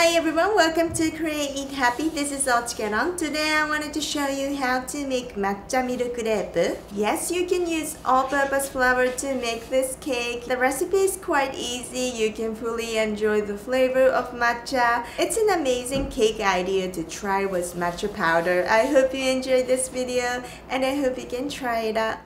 Hi everyone, welcome to Create Eat Happy. This is Ochikeron. Today I wanted to show you how to make matcha mille crepe. Yes, you can use all-purpose flour to make this cake. The recipe is quite easy. You can fully enjoy the flavor of matcha. It's an amazing cake idea to try with matcha powder. I hope you enjoyed this video and I hope you can try it out.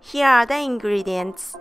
Here are the ingredients.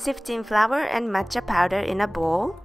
16 flour and matcha powder in a bowl.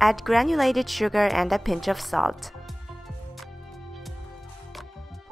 Add granulated sugar and a pinch of salt.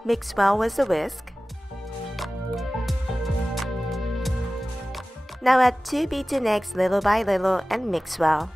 Mix well with a whisk. Now add 2 beaten eggs little by little and mix well.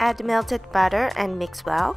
Add melted butter and mix well.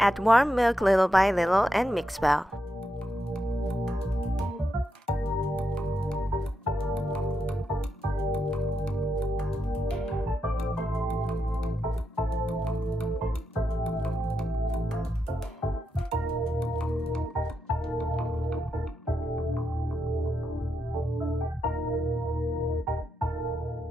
Add warm milk little by little and mix well.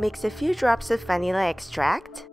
Mix a few drops of vanilla extract.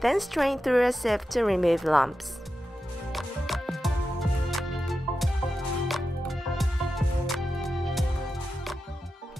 Then strain through a sieve to remove lumps.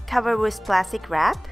Cover with plastic wrap.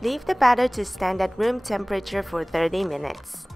Leave the batter to stand at room temperature for 30 minutes.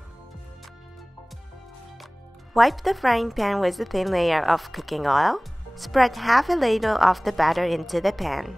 Wipe the frying pan with a thin layer of cooking oil. Spread half a ladle of the batter into the pan.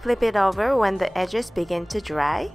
Flip it over when the edges begin to dry.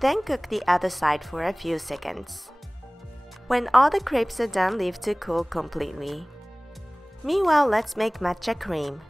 Then cook the other side for a few seconds. When all the crepes are done, leave to cool completely. Meanwhile, let's make matcha cream.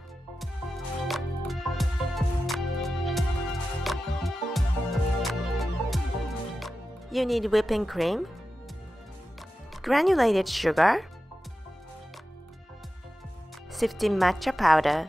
You need whipping cream, granulated sugar, sifted matcha powder,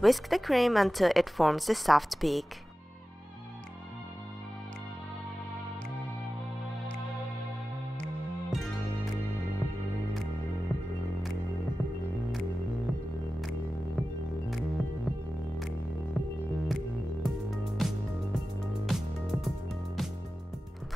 Whisk the cream until it forms a soft peak.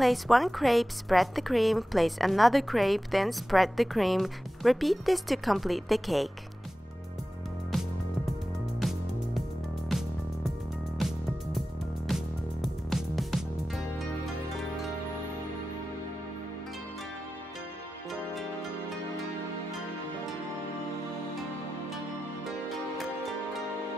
Place one crepe, spread the cream, place another crepe, then spread the cream. Repeat this to complete the cake.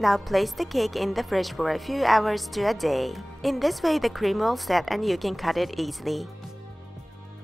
Now place the cake in the fridge for a few hours to a day. In this way the cream will set and you can cut it easily.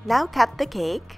Now cut the cake.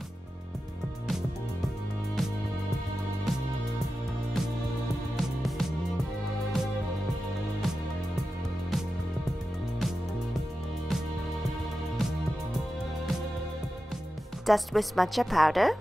Dust with matcha powder.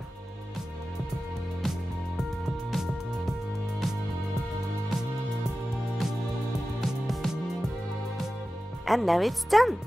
And now it's done!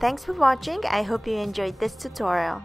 Thanks for watching. I hope you enjoyed this tutorial.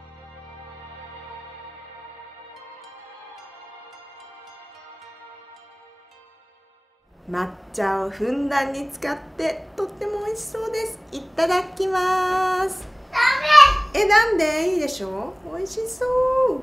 抹茶をふんだんに使ってとっても美味しそうですいただきますダえなんでいいでしょ美味しそう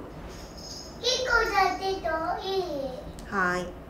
メ一個だけどいいはい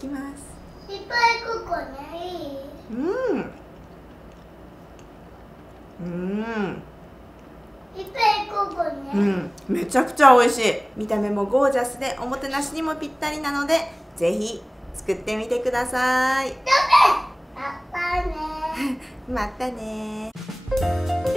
きます。いっぱいここね。うん。うん。いいっぱいここね、うんめちゃくちゃ美味しい。見た目もゴージャスでおもてなしにもぴったりなのでぜひ作ってみてください。パパね。またね